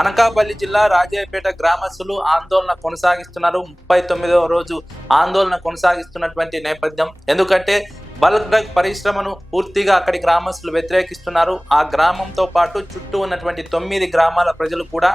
అనకాపల్లి జిల్లా రాజయ్యపేట గ్రామస్తులు ఆందోళన కొనసాగిస్తున్నారు. ముప్పై తొమ్మిదవ రోజు ఆందోళన కొనసాగిస్తున్నటువంటి నేపథ్యం. ఎందుకంటే బల్క్ డ్రగ్ పరిశ్రమను పూర్తిగా అక్కడి గ్రామస్తులు వ్యతిరేకిస్తున్నారు. ఆ గ్రామంతో పాటు చుట్టూ ఉన్నటువంటి తొమ్మిది గ్రామాల ప్రజలు కూడా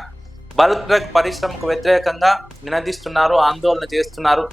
బల్క్ డ్రగ్ పరిశ్రమకు వ్యతిరేకంగా నినదిస్తున్నారు ఆందోళన చేస్తున్నారు.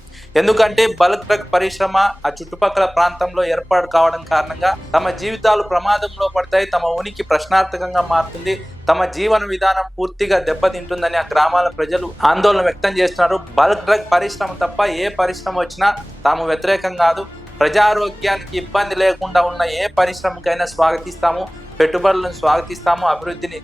ఎందుకంటే బల్క్ డ్రగ్ పరిశ్రమ ఆ చుట్టుపక్కల ప్రాంతంలో ఏర్పాటు కావడం కారణంగా తమ జీవితాలు ప్రమాదంలో పడతాయి తమ ఉనికి ప్రశ్నార్థకంగా మారుతుంది తమ జీవన విధానం పూర్తిగా దెబ్బతింటుందని ఆ గ్రామాల ప్రజలు ఆందోళన వ్యక్తం చేస్తున్నారు. బల్క్ డ్రగ్ పరిశ్రమ తప్ప ఏ పరిశ్రమ వచ్చినా తాము వ్యతిరేకం కాదు. ప్రజారోగ్యానికి ఇబ్బంది లేకుండా ఉన్న ఏ పరిశ్రమకైనా స్వాగతిస్తాము పెట్టుబడులను స్వాగతిస్తాము అభివృద్ధిని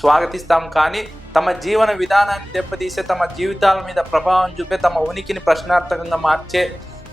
స్వాగతిస్తాము. కానీ తమ జీవన విధానాన్ని దెబ్బతీసే తమ జీవితాల మీద ప్రభావం చూపే తమ ఉనికిని ప్రశ్నార్థకంగా మార్చే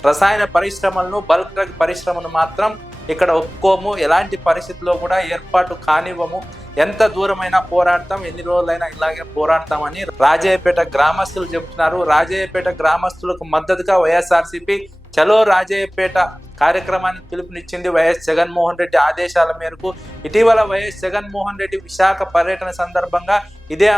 రసాయన పరిశ్రమలను బల్క్ డ్రగ్ పరిశ్రమను మాత్రం ఇక్కడ ఒప్పుకోము. ఎలాంటి పరిస్థితుల్లో కూడా ఏర్పాటు కానివ్వము. ఎంత దూరమైనా పోరాడతాం ఎన్ని రోజులైనా ఇలాగే పోరాడతామని రాజయ్యపేట గ్రామస్తులు చెబుతున్నారు. రాజయ్యపేట గ్రామస్తులకు మద్దతుగా వైఎస్ఆర్సీపీ చలో రాజయ్యపేట కార్యక్రమానికి పిలుపునిచ్చింది వైఎస్ జగన్మోహన్ రెడ్డి ఆదేశాల మేరకు. ఇటీవల వైఎస్ జగన్మోహన్ రెడ్డి విశాఖ పర్యటన సందర్భంగా ఇదే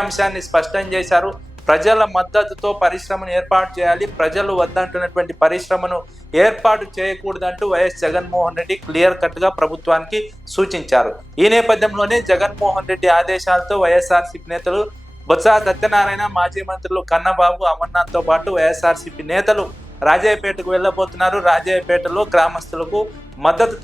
అంశాన్ని స్పష్టం చేశారు. ప్రజల మద్దతుతో పరిశ్రమను ఏర్పాటు చేయాలి. ప్రజలు వద్దంటున్నటువంటి పరిశ్రమను ఏర్పాటు చేయకూడదంటూ వైఎస్ జగన్మోహన్ రెడ్డి క్లియర్ కట్గా ప్రభుత్వానికి సూచించారు. ఈ నేపథ్యంలోనే జగన్మోహన్ రెడ్డి ఆదేశాలతో వైఎస్ఆర్సీపీ నేతలు బొత్స సత్యనారాయణ మాజీ మంత్రులు కన్నబాబు అమర్నాథ్తో పాటు వైఎస్ఆర్సీపీ నేతలు రాజయ్యపేటకు వెళ్ళబోతున్నారు. రాజయ్యపేటలో గ్రామస్తులకు మద్దతు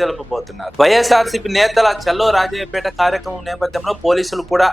తెలుపబోతున్నారు. వైఎస్ఆర్సీపీ నేతల చల్లో రాజయ్యపేట కార్యక్రమం నేపథ్యంలో పోలీసులు కూడా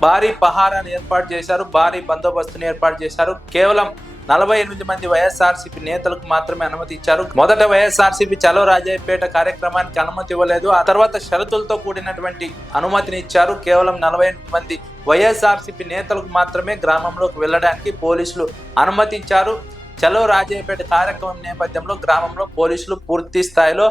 భారీ పహారాన్ని ఏర్పాటు చేశారు. భారీ బందోబస్తుని ఏర్పాటు చేశారు. కేవలం నలభై ఎనిమిది మంది వైఎస్ఆర్సీపీ నేతలకు మాత్రమే అనుమతి ఇచ్చారు. మొదట వైఎస్ఆర్సీపీ చలో రాజయ్యపేట కార్యక్రమానికి అనుమతి ఇవ్వలేదు. ఆ తర్వాత షరతులతో కూడినటువంటి అనుమతిని ఇచ్చారు. కేవలం నలభై ఎనిమిది మంది వైఎస్ఆర్సీపీ నేతలకు మాత్రమే గ్రామంలోకి వెళ్ళడానికి పోలీసులు అనుమతించారు. చలో రాజయ్యపేట కార్యక్రమం నేపథ్యంలో గ్రామంలో పోలీసులు పూర్తి స్థాయిలో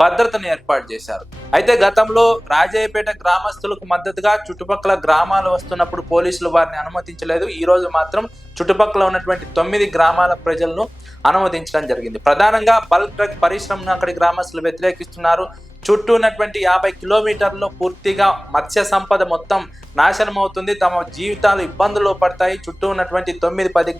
భద్రతను ఏర్పాటు చేశారు. అయితే గతంలో రాజయ్యపేట గ్రామస్తులకు మద్దతుగా చుట్టుపక్కల గ్రామాలు వస్తున్నప్పుడు పోలీసులు వారిని అనుమతించలేదు. ఈ రోజు మాత్రం చుట్టుపక్కల ఉన్నటువంటి తొమ్మిది గ్రామాల ప్రజలను అనుమతించడం జరిగింది. ప్రధానంగా బల్క్ డ్రగ్ పరిశ్రమను అక్కడి గ్రామస్తులు వ్యతిరేకిస్తున్నారు. చుట్టూ ఉన్నటువంటి యాభై కిలోమీటర్లు పూర్తిగా మత్స్య సంపద మొత్తం నాశనం అవుతుంది. తమ జీవితాలు ఇబ్బందులు పడతాయి. చుట్టూ ఉన్నటువంటి తొమ్మిది పది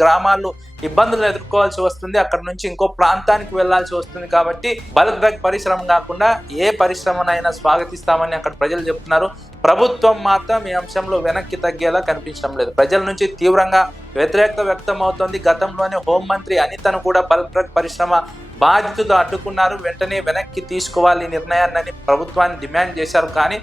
గ్రామాలు ఇబ్బందులు ఎదుర్కోవాల్సి వస్తుంది. అక్కడ నుంచి ఇంకో ప్రాంతానికి వెళ్ళాల్సి వస్తుంది కాబట్టి బల్క్ డ్రగ్ పరిశ్రమ కాకుండా ఏ పరిశ్రమనైనా స్వాగతిస్తామని అక్కడ ప్రజలు చెప్తున్నారు. ప్రభుత్వం మాత్రం ఈ అంశంలో వెనక్కి తగ్గేలా కనిపించడం లేదు. ప్రజల నుంచి తీవ్రంగా వ్యతిరేకత వ్యక్తం అవుతోంది గతంలోనే హోంమంత్రి అనితను కూడా బల్క్ డ్రగ్ పరిశ్రమ బాధితులు అడ్డుకున్నారు. వెంటనే వెనక్కి తీసుకోవాలి నిర్ణయాన్ని ప్రభుత్వాన్ని డిమాండ్ చేశారు. కానీ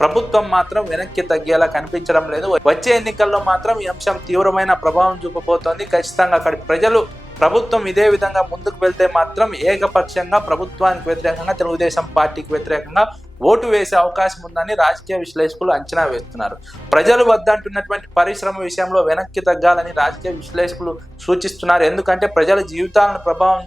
ప్రభుత్వం మాత్రం వెనక్కి తగ్గేలా కనిపించడం లేదు. వచ్చే ఎన్నికల్లో మాత్రం ఈ అంశం తీవ్రమైన ప్రభావం చూపబోతోంది. ఖచ్చితంగా అక్కడి ప్రజలు ప్రభుత్వం ఇదే విధంగా ముందుకు వెళ్తే మాత్రం ఏకపక్షంగా ప్రభుత్వానికి వ్యతిరేకంగా తెలుగుదేశం పార్టీకి వ్యతిరేకంగా ఓటు వేసే అవకాశం ఉందని రాజకీయ విశ్లేషకులు అంచనా వేస్తున్నారు. ప్రజలు వద్దంటున్నటువంటి పరిశ్రమ విషయంలో వెనక్కి తగ్గాలని రాజకీయ విశ్లేషకులు సూచిస్తున్నారు. ఎందుకంటే ప్రజల జీవితాలను ప్రభావం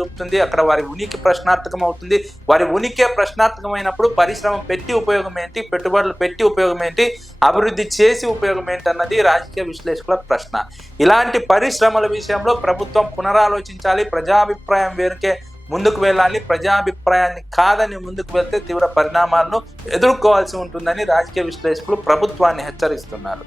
చూపుతుంది. అక్కడ వారి ఉనికి ప్రశ్నార్థకం అవుతుంది. వారి ఉనికే ప్రశ్నార్థకమైనప్పుడు పరిశ్రమ పెట్టి ఉపయోగం ఏంటి? పెట్టుబడులు పెట్టి ఉపయోగం ఏంటి? అభివృద్ధి చేసి ఉపయోగం ఏంటి అన్నది రాజకీయ విశ్లేషకుల ప్రశ్న. ఇలాంటి పరిశ్రమల విషయంలో ప్రభుత్వం పునరాలోచించాలి. ప్రజాభిప్రాయం వేరుకే ముందుకు వెళ్ళాలి ప్రజాభిప్రాయాన్ని కాదని ముందుకు వెళ్తే తీవ్ర పరిణామాలను ఎదుర్కోవాల్సి ఉంటుందని రాజకీయ విశ్లేషకులు ప్రభుత్వాన్ని హెచ్చరిస్తున్నారు.